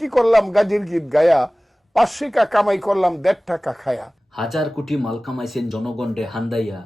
কি করলাম গাজির গীত গায়া? পাঁচশিকা কামাই করলাম দেড় টাকা খায়া। হাজার কোটি মাল কামাইছেন জনগণরে হান্দাইয়া।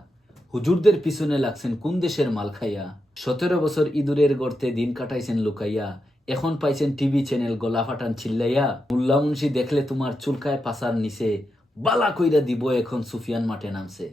হুজুরদের পিছনে লাগছেন কোন দেশের মাল খাইয়া? সতেরো বছর ইঁদুরের গর্তে দিন কাটাইছেন লুকাইয়া। এখন পাইছেন টিভি চ্যানেল গলা ফাটান চিল্লাইয়া। মুল্লা মুন্সি দেখলে তোমার চুলকায় পাসার নিচে বালা কইরা দিব এখন সুফিয়ান মাঠে নামছে।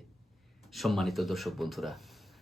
সম্মানিত দর্শক বন্ধুরা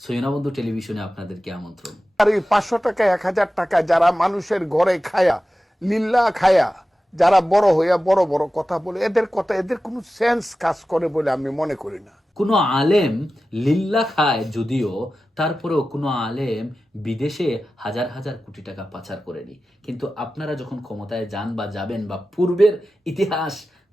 সৈনা বন্ধু টেলিভিশনে আপনাদেরকে আমন্ত্রণ। আর এই পাঁচশো টাকা এক হাজার টাকা যারা মানুষের ঘরে খায়া লিল্লা খায়া, যারা বড় হইয়া বড় বড় কথা বলে, এদের কথা, এদের কোনো সেন্স কাজ করে বলে আমি মনে করি না। কোনো আলেম লিল্লা খায় যদিও, তারপরেও কোনো আলেম বিদেশে হাজার হাজার কোটি টাকা পাচার করেনি। কিন্তু আপনারা যখন ক্ষমতায় যান বা যাবেন বা পূর্বের ইতিহাস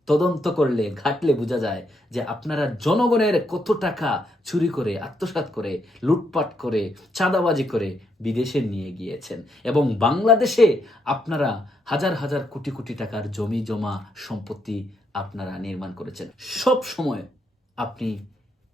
তদন্ত করলে, ঘাটলে বোঝা যায় যে আপনারা জনগণের কত টাকা চুরি করে, আত্মসাৎ করে, লুটপাট করে, চাঁদাবাজি করে বিদেশে নিয়ে গিয়েছেন। এবং বাংলাদেশে আপনারা হাজার হাজার কোটি কোটি টাকার জমি, জমা, সম্পত্তি আপনারা নির্মাণ করেছেন। সব সময় আপনি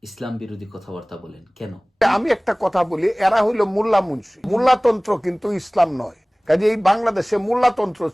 ইসলাম বিরোধী কথাবার্তা বলেন, কেন? আমি একটা কথা বলি, এরা হইল মোল্লা মুন্সি। মোল্লাতন্ত্র কিন্তু ইসলাম নয়। কাজে এই বাংলাদেশে মোল্লাতন্ত্র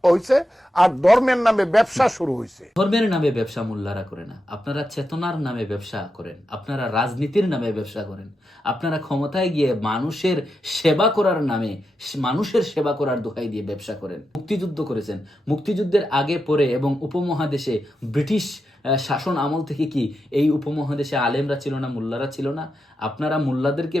হয়েছে আর ধর্মের নামে ব্যবসা শুরু হয়েছে ধর্মের নামে ব্যবসা মোল্লারা করে না। আপনারা চেতনার নামে ব্যবসা করেন। আপনারা রাজনীতির নামে ব্যবসা করেন। আপনারা ক্ষমতায় গিয়ে মানুষের সেবা করার নামে মানুষের সেবা করার দোহাই দিয়ে ব্যবসা করেন। মুক্তিযুদ্ধ করেছেন। মুক্তিযুদ্ধের আগে পরে এবং উপমহাদেশে ব্রিটিশ শাসন আমল থেকে কি এই উপমহাদেশে আলেমরা ছিল না, মোল্লারা ছিল না? আপনারা মোল্লাদেরকে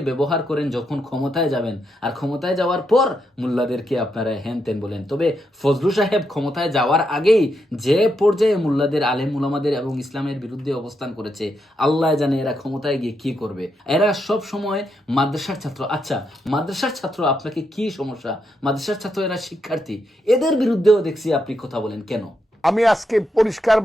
ব্যবহার করেন যখন ক্ষমতায় যাবেন। আর ক্ষমতায় যাওয়ার পর মোল্লাদেরকে আপনারা হ্যান তেন বলেন। তবে ফজলু সাহেব ক্ষমতায় যাওয়ার আগেই যে পর্যায়ে মোল্লাদের আলেম মুলামাদের এবং ইসলামের বিরুদ্ধে অবস্থান করেছে, আল্লাহ জানে এরা ক্ষমতায় গিয়ে কি করবে। এরা সব সময় মাদ্রাসার ছাত্র। আচ্ছা মাদ্রাসার ছাত্র আপনাকে কি সমস্যা? মাদ্রাসার ছাত্র এরা শিক্ষার্থী। এদের বিরুদ্ধেও দেখছি আপনি কথা বলেন। কেন? আমি আজকে পরিষ্কার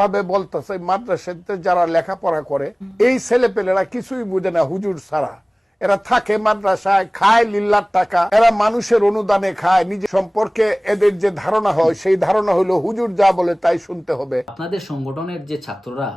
ভাবে বলতেছি, মাদ্রাসাতে যারা লেখাপড়া করে, এই ছেলে পেলেরা কিছুই বুঝে না হুজুর ছাড়া। এরা থাকে মাদ্রাসায়, খায় লিল্লার টাকা। এরা মানুষের অনুদানে খায় নিজে সম্পর্কে এদের যে ধারণা হয়, সেই ধারণা হলো হুজুর যা বলে তাই শুনতে হবে। আপনাদের সংগঠনের যে ছাত্ররা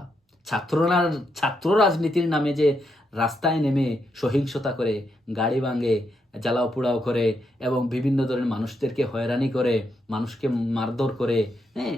ছাত্ররা, ছাত্র রাজনীতির নামে যে রাস্তায় নেমে সহিংসতা করে, গাড়ি ভাঙে, জ্বালাও পোড়াও করে, এবং বিভিন্ন ধরনের মানুষদেরকে হয়রানি করে, মানুষকে মারধর করে হ্যাঁ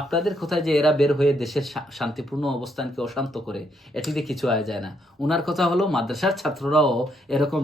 আপনাদের কোথায় যে এরা বের হয়ে দেশের শান্তিপূর্ণ অবস্থানকে অশান্ত করে, এটিতে কিছু আয় যায় না। ওনার কথা হলো, মাদ্রাসার ছাত্ররাও এরকম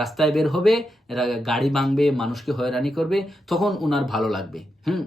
রাস্তায় বের হবে, এরা গাড়ি ভাঙবে, মানুষকে হয়রানি করবে, তখন ওনার ভালো লাগবে। হুম?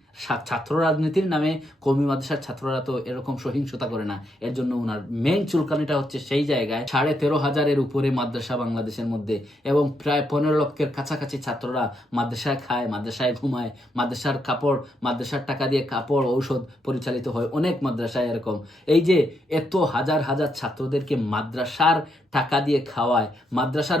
ছাত্র রাজনীতির নামে কমি মাদ্রাসার ছাত্ররা তো এরকম সহিংসতা করে না। এর জন্য ওনার মেইন চুলকানিটা হচ্ছে সেই জায়গায় সাড়ে তেরো হাজারের উপরে মাদ্রাসা বাংলাদেশের মধ্যে এবং প্রায় পনেরো লক্ষের কাছাকাছি ছাত্ররা মাদ্রাসায় খায়, মাদ্রাসায় ঘুমায়, মাদ্রাসার কাপড়, মাদ্রাসার টাকা দিয়ে কাপড়, ঔষধ পরিচালিত হয়। অনেক মাদ্রাসায় এরকম। এই যে এত হাজার হাজার ছাত্রদেরকে মাদ্রাসার টাকা দিয়ে খাওয়ায়, মাদ্রাসার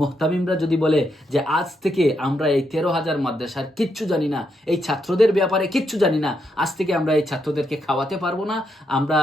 মোহতামিমরা যদি বলে যে, আজ থেকে আমরা এই তেরো হাজার মাদ্রাসার কিচ্ছু জানি না, এই ছাত্রদের ব্যাপারে কিচ্ছু জানি না। আজ থেকে আমরা এই ছাত্রদেরকে খাওয়াতে পারব না। আমরা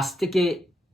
আজ থেকে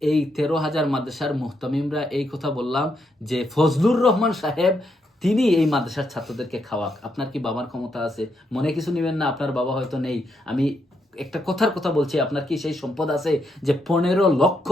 এই তেরো হাজার মাদ্রাসার মোহতামিমরা এই কথা বললাম যে ফজলুর রহমান সাহেব, তিনি এই মাদ্রাসার ছাত্রদেরকে খাওয়াক। আপনার কি বাবার ক্ষমতা আছে? মনে কিছু নেবেন না? আপনার বাবা হয়তো নেই। আমি একটা কথার কথা বলছি, আপনার কি সেই সম্পদ আছে যে পনেরো লক্ষ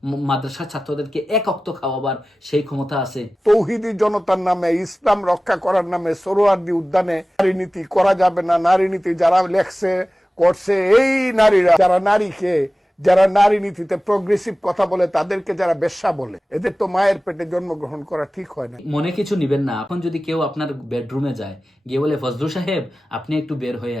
মাদ্রাসা ছাত্রদেরকে এক অক্ত খাওয়াবার সেই ক্ষমতা আছে? তৌহিদি জনতার নামে, ইসলাম রক্ষা করার নামে, সরোয়ার্দি উদ্যানে নারী নীতি করা যাবে না। নারী নীতি যারা লেখছে, করছে, এই নারীরা, যারা নারীকে যারা নারী নীতিতে প্রোগ্রেসিভ কথা বলে, তাদেরকে যারা বেশ্যা বলে, এদের তো মায়ের পেটে জন্মগ্রহণ করা ঠিক হয় না। মনে কিছু নিবেন না। এখন যদি কেউ আপনার বেডরুমে যায়, গিয়ে বলে, ফজলু সাহেব, আপনি একটু বের হয়ে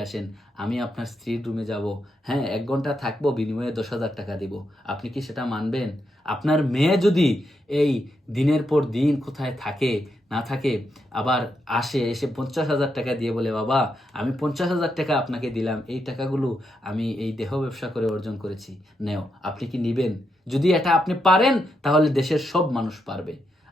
আসেন। আমি আপনার স্ত্রীর রুমে যাব। হ্যাঁ এক ঘণ্টা থাকব, বিনিময়ে দশ হাজার টাকা দিব। আপনি কি সেটা মানবেন? আপনার মেয়ে যদি এই দিনের পর দিন কোথায় থাকে না থাকে, আবার আসে, এসে পঞ্চাশ হাজার টাকা দিয়ে বলে, বাবা, আমি পঞ্চাশ হাজার টাকা আপনাকে দিলাম, এই টাকাগুলো আমি এই দেহ ব্যবসা করে অর্জন করেছি। নেও, আপনি কি নিবেন? যদি এটা আপনি পারেন, তাহলে দেশের সব মানুষ পারবে।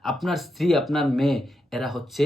আপনার স্ত্রী, আপনার মেয়ে, এরা হচ্ছে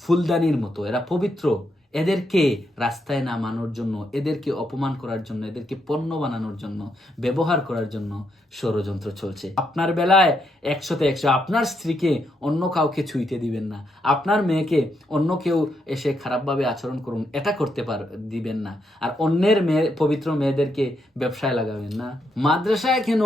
ফুলদানির মতো, এরা পবিত্র। এদেরকে রাস্তায় নামানোর জন্য, এদেরকে অপমান করার জন্য, এদেরকে পণ্য বানানোর জন্য, ব্যবহার করার জন্য ষড়যন্ত্র চলছে। আপনার বেলায় একশোতে একশো, আপনার স্ত্রীকে অন্য কাউকে ছুঁইতে দিবেন না। আপনার মেয়েকে অন্য কেউ এসে খারাপভাবে আচরণ করুন, এটা করতে পার, দিবেন না। আর অন্যের মেয়ে, পবিত্র মেয়েদেরকে ব্যবসায় লাগাবেন না। মাদ্রাসায় কেন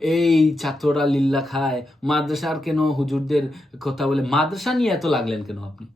এই ছাত্ররা লিল্লা খায়? মাদ্রাসার কেন হুজুরদের কথা বলে? মাদ্রাসা নিয়ে এত লাগলেন কেন আপনি?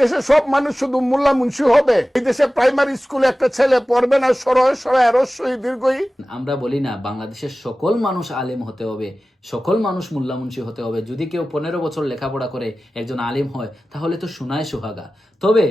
দেশে সব মানুষ শুধু মোল্লা মুন্সি হবে। এই দেশে প্রাইমারি স্কুলে একটা ছেলে পড়বে না সরয় সরয় রস্যই দীর্ঘই। আমরা বলি না বাংলাদেশের সকল মানুষ আলেম হতে হবে সকল মানুষ মুল্লামুন্সি হতে হবে। যদি কেউ পনেরো বছর লেখাপড়া করে একজন আলিম হয় তাহলে তো শোনায় সোহাগা। তবে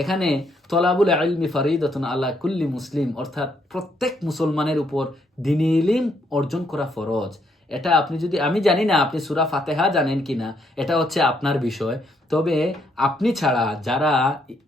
এখানে তলাবুল আলমি ফারিদতন আল্লাহ কুল্লি মুসলিম অর্থাৎ প্রত্যেক মুসলমানের উপর দিনী ইলিম অর্জন করা ফরজ। এটা আপনি যদি আমি জানি না আপনি সুরা ফাতেহা জানেন কি না এটা হচ্ছে আপনার বিষয়। তবে আপনি ছাড়া যারা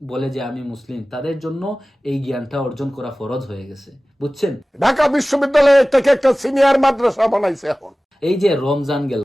বলে যে আমি মুসলিম তাদের জন্য এই জ্ঞানটা অর্জন করা ফরজ হয়ে গেছে। বুঝছেন? ঢাকা বিশ্ববিদ্যালয় থেকে একটা সিনিয়র মাদ্রাসা বানাইছে এখন। এই যে রমজান গেল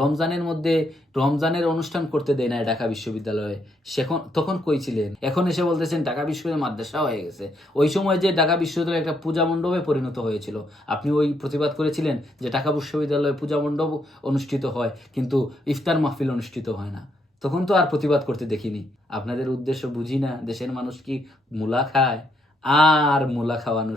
রমজানের মধ্যে রমজানের অনুষ্ঠান করতে দেয় না ঢাকা বিশ্ববিদ্যালয়ে। সেখন তখন কই ছিলেন? এখন এসে বলতেছেন, ঢাকা বিশ্ববিদ্যালয় মাদ্রাসা হয়ে গেছে। ওই সময় যে ঢাকা বিশ্ববিদ্যালয় একটা পূজা মণ্ডপে পরিণত হয়েছিল। আপনি ওই প্রতিবাদ করেছিলেন যে ঢাকা বিশ্ববিদ্যালয়ে পূজা মণ্ডপ অনুষ্ঠিত হয়, কিন্তু ইফতার মাহফিল অনুষ্ঠিত হয় না। তখন তো আর প্রতিবাদ করতে দেখিনি। আপনাদের উদ্দেশ্য বুঝি না, দেশের মানুষ কি মূলা খায়? আর মূলা খাওয়ানো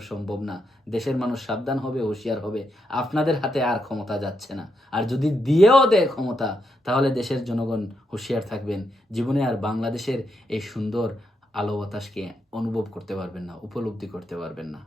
সম্ভব না। দেশের মানুষ সাবধান হবে, হুঁশিয়ার হবে। আপনাদের হাতে আর ক্ষমতা যাচ্ছে না। আর যদি দিয়েও দেয় ক্ষমতা, তাহলে দেশের জনগণ হুঁশিয়ার থাকবেন। জীবনে আর বাংলাদেশের এই সুন্দর আলো বাতাসকে অনুভব করতে পারবেন না, উপলব্ধি করতে পারবেন না।